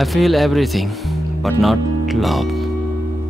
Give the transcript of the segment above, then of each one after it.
I feel everything, but not love.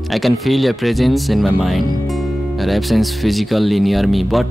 I can feel your presence in my mind, your absence physically near me, but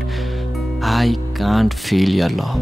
I can't feel your love.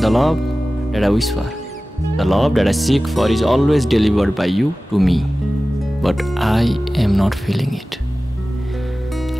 The love that I wish for, the love that I seek for is always delivered by you to me, but I am not feeling it.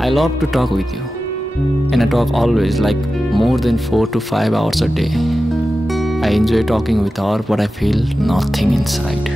I love to talk with you, and I talk always like more than 4 to 5 hours a day. I enjoy talking with her, but I feel nothing inside.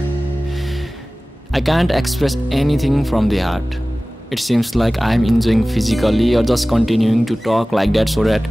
I can't express anything from the heart. It seems like I'm enjoying physically or just continuing to talk like that so that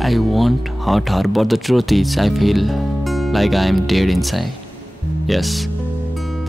I won't hurt her, but the truth is, I feel like I'm dead inside. Yes,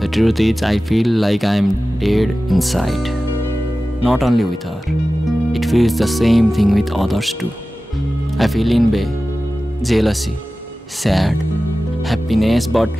the truth is, I feel like I'm dead inside. Not only with her, it feels the same thing with others too. I feel envy, jealousy, sad, happiness, but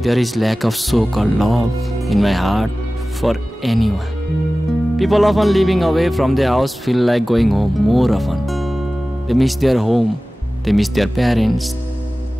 there is lack of so-called love in my heart for anyone. People often living away from their house feel like going home more often. They miss their home, they miss their parents,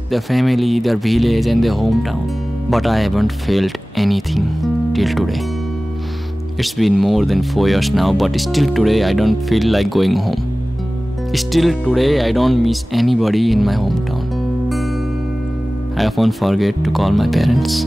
their family, their village, and their hometown. But I haven't felt anything till today. It's been more than four years now, but still today I don't feel like going home. Still today I don't miss anybody in my hometown. I often forget to call my parents.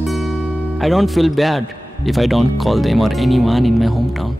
I don't feel bad if I don't call them or anyone in my hometown.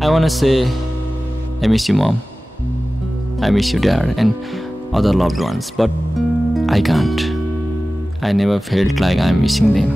I wanna say, I miss you, mom. I miss you, dad, and other loved ones, but I can't. I never felt like I'm missing them.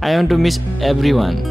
I want to miss everyone.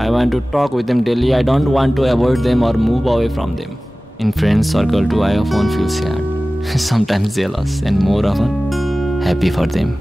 I want to talk with them daily. I don't want to avoid them or move away from them. In friends circle too, I often feel sad, sometimes jealous, and more often happy for them.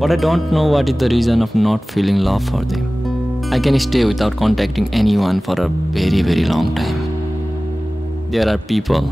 But I don't know what is the reason of not feeling love for them. I can stay without contacting anyone for a very, very long time. There are people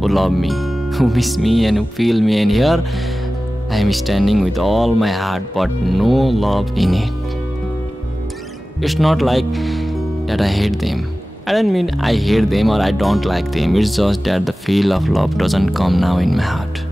who love me, who miss me, and who feel me, and here I am standing with all my heart, but no love in it. It's not like that I hate them. I don't mean I hate them or I don't like them. It's just that the feel of love doesn't come now in my heart.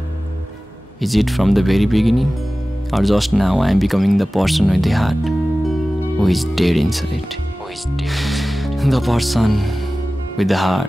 Is it from the very beginning? Or just now I am becoming the person with the heart who is dead inside? Who is dead? The person with the heart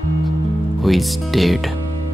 who is dead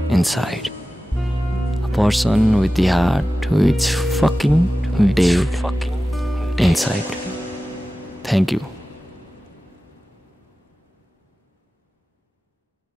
inside. A person with the heart who is fucking dead inside. Thank you.